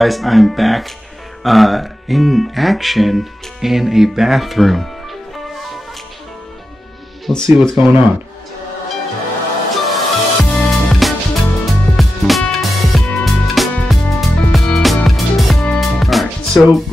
guys i'm back uh, in action in a bathroom. Let's see what's going on. All right so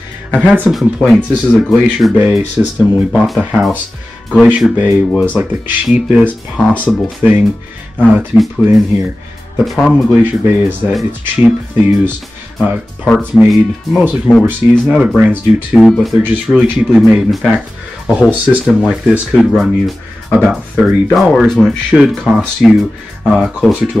i've had some complaints. This is a glacier bay system. When we bought the house glacier bay was like the cheapest possible thing uh, to be put in here the problem with Glacier Bay is that it's cheap. They use uh, parts made mostly from overseas, and other brands do too, but they're just really cheaply made. In fact, a whole system like this could run you about $30 when it should cost you uh, closer to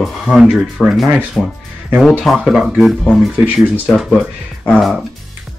100 for a nice one. And we'll talk about good plumbing fixtures and stuff, but uh,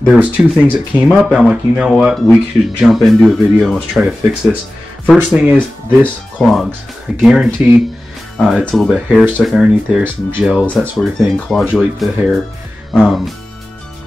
there was two things that came up. I'm like, you know what? We should jump into a video. Let's try to fix this. First thing is this clogs. I guarantee uh, it's a little bit of hair stuck underneath there, some gels, that sort of thing, coagulate the hair. Um,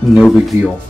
no big deal.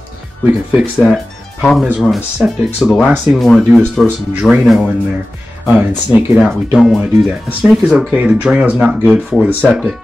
We can fix that. Problem is we're on a septic, so the last thing we want to do is throw some Drano in there uh, and snake it out. We don't want to do that. A snake is okay. The Drano is not good for the septic,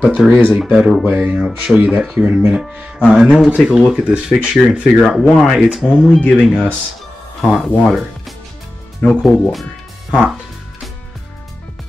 but there is a better way, and I'll show you that here in a minute. Uh, and then we'll take a look at this fixture and figure out why it's only giving us hot water. No cold water. Hot.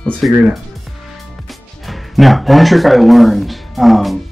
Let's figure it out. Now, one trick I learned um,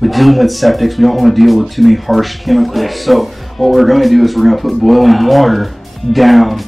with dealing with septics, we don't want to deal with too many harsh chemicals. So what we're going to do is we're going to put boiling water down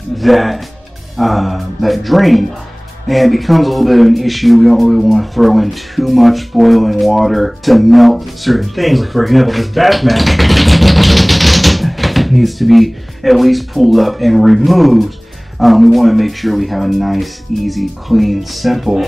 that uh, that drain, and it becomes a little bit of an issue. We don't really want to throw in too much boiling water to melt certain things. Like for example, this bath mat needs to be at least pulled up and removed. Um, we want to make sure we have a nice, easy, clean, simple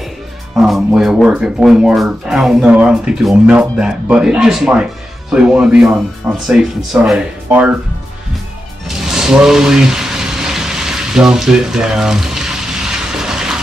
um, way of work. At boiling water, I don't know, I don't think it'll melt that, but it just might. So you want to be on, on safe and sorry. Water, slowly dump it down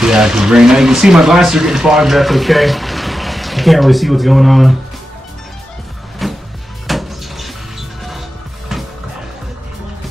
the active drain. Now you can see my glasses are getting fogged, that's okay. I can't really see what's going on.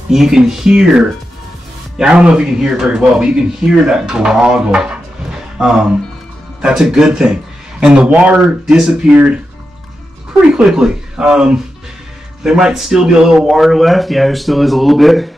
You can hear, yeah, I don't know if you can hear it very well, but you can hear that groggle. Um, that's a good thing. And the water disappeared pretty quickly. Um, there might still be a little water left. Yeah, there still is a little bit.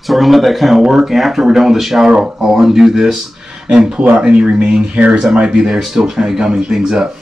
So we're gonna let that kind of work. After we're done with the shower, I'll, I'll undo this and pull out any remaining hairs that might be there, still kind of gumming things up.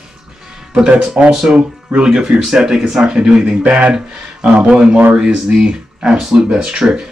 But that's also really good for your septic. It's not gonna do anything bad. Uh, boiling water is the absolute best trick.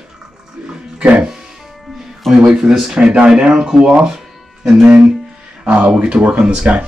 Okay, let me wait for this to kind of die down, cool off, and then uh, we'll get to work on this guy.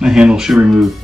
The handle should remove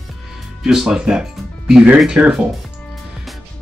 just like that. Be very careful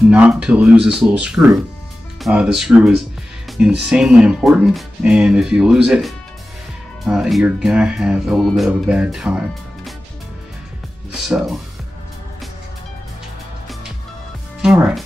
not to lose this little screw. Uh, the screw is insanely important and if you lose it, uh, you're gonna have a little bit of a bad time. So, all right.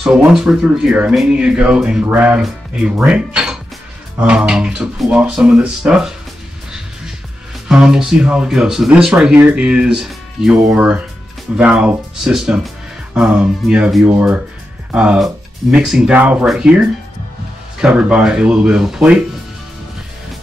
So once we're through here, I may need to go and grab a wrench um, to pull off some of this stuff. Um, we'll see how it goes. So this right here is your valve system. Um, you have your uh, mixing valve right here. It's covered by a little bit of a plate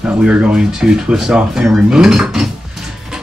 that we are going to twist off and remove.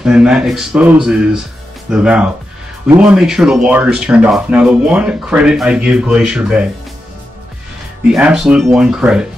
And that exposes the valve we want to make sure the water is turned off. Now the one credit I give Glacier Bay, the absolute one credit,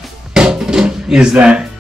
is that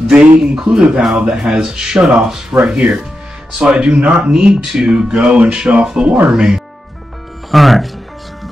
they include a valve that has shutoffs right here. So I do not need to go and shut off the water main. Alright,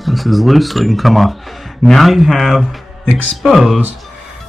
this is loose so it can come off. Now you have exposed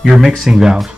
your mixing valve.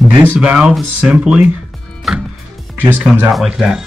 This valve simply just comes out like that.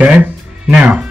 Okay, now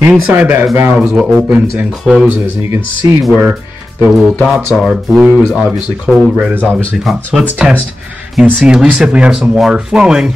inside that valve is what opens and closes and you can see where the little dots are. Blue is obviously cold, red is obviously hot. So let's test and see at least if we have some water flowing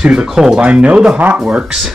to the cold. I know the hot works,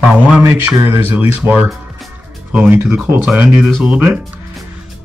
but I want to make sure there's at least water flowing to the cold. So I undo this a little bit.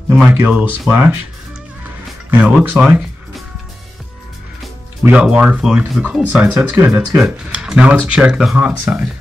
It might get a little splash. And it looks like we got water flowing to the cold side, so that's good, that's good. Now let's check the hot side.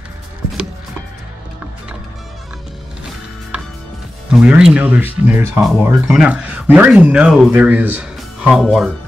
And we already know there's there's hot water coming out. We already know there is hot water.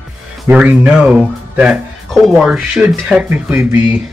We already know that cold water should technically be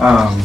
um,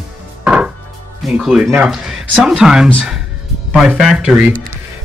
included. Now, sometimes by factory,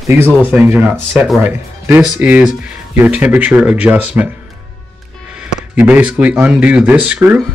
these little things are not set right. This is your temperature adjustment. You basically undo this screw,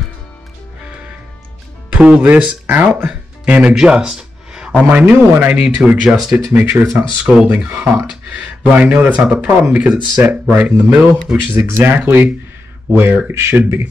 pull this out, and adjust. On my new one, I need to adjust it to make sure it's not scalding hot. But I know that's not the problem because it's set right in the middle, which is exactly where it should be.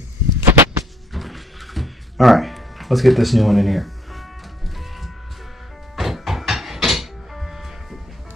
All right, let's get this new one in here.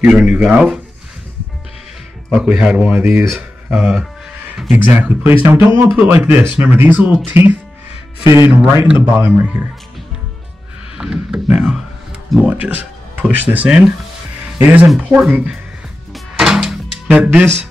Here's our new valve. Luckily had one of these uh, exactly placed. Now don't want to put it like this. Remember these little teeth fit in right in the bottom right here. Now we want to just push this in. It is important that this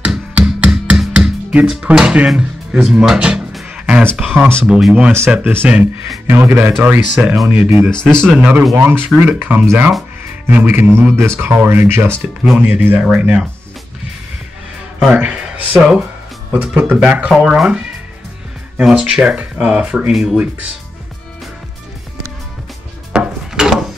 gets pushed in as much as possible. You want to set this in. And look at that, it's already set. I don't need to do this. This is another long screw that comes out and then we can move this collar and adjust it. We don't need to do that right now. All right, so let's put the back collar on and let's check uh, for any leaks.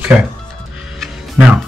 Okay. Now,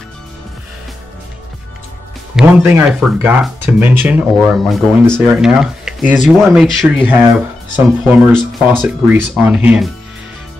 one thing I forgot to mention, or I'm I going to say right now, is you want to make sure you have some plumber's faucet grease on hand.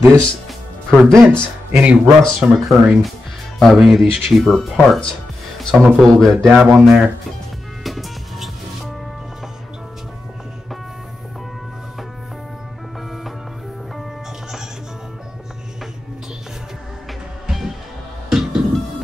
This prevents any rust from occurring of any of these cheaper parts. So I'm going to put a little bit of dab on there.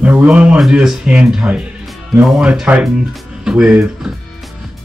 Now we only want to do this hand tight. We don't want to tighten with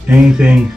anything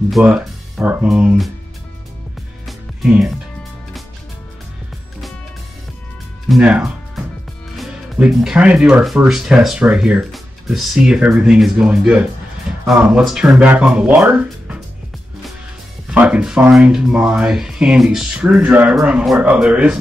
but our own hand. Now, we can kind of do our first test right here to see if everything is going good. Um, let's turn back on the water. If I can find my handy screwdriver, I don't know where, oh there it is.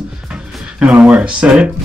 I don't know where I set it.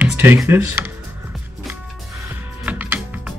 Let's take this.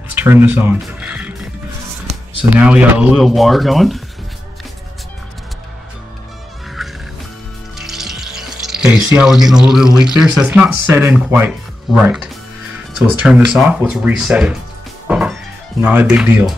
Let's turn this on. So now we got a little water going. Okay, see how we're getting a little bit of leak there? So that's not set in quite right. So let's turn this off, let's reset it. Not a big deal.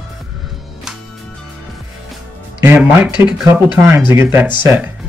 And it might take a couple times to get that set.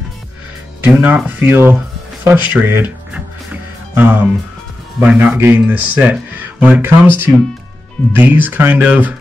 Do not feel frustrated um, by not getting this set. When it comes to these kind of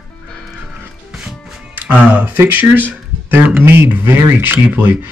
uh, fixtures, they're made very cheaply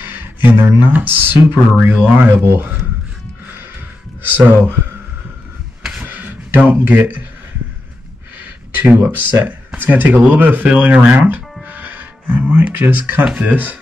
and they're not super reliable. So don't get too upset. It's going to take a little bit of fiddling around. I might just cut this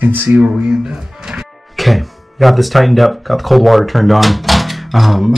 and see where we end up. Okay, got this tightened up, got the cold water turned on. Um,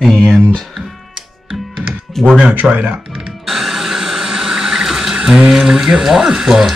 and we're going to try it out and we get water flow.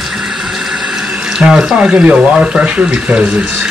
Now it's not going to be a lot of pressure because it's,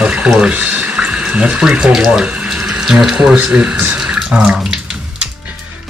of course, that's pretty cold water. And of course it's, um,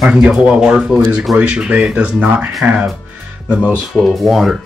I can get a whole lot of water flow. It is a glacier bay. It does not have the most flow of water.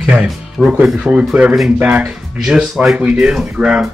Okay, real quick before we put everything back just like we did, let me grab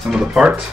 some of the parts.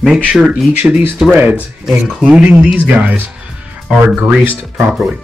Make sure each of these threads, including these guys, are greased properly.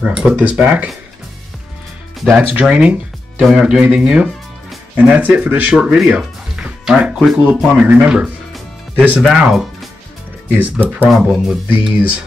We're gonna put this back. That's draining. Don't have to do anything new. And that's it for this short video. All right, quick little plumbing. Remember, this valve is the problem with these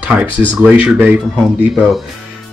types. This Glacier Bay from Home Depot,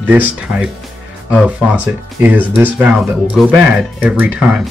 this type of faucet is this valve that will go bad every time.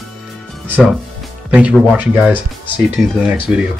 So, thank you for watching guys. Stay tuned to the next video.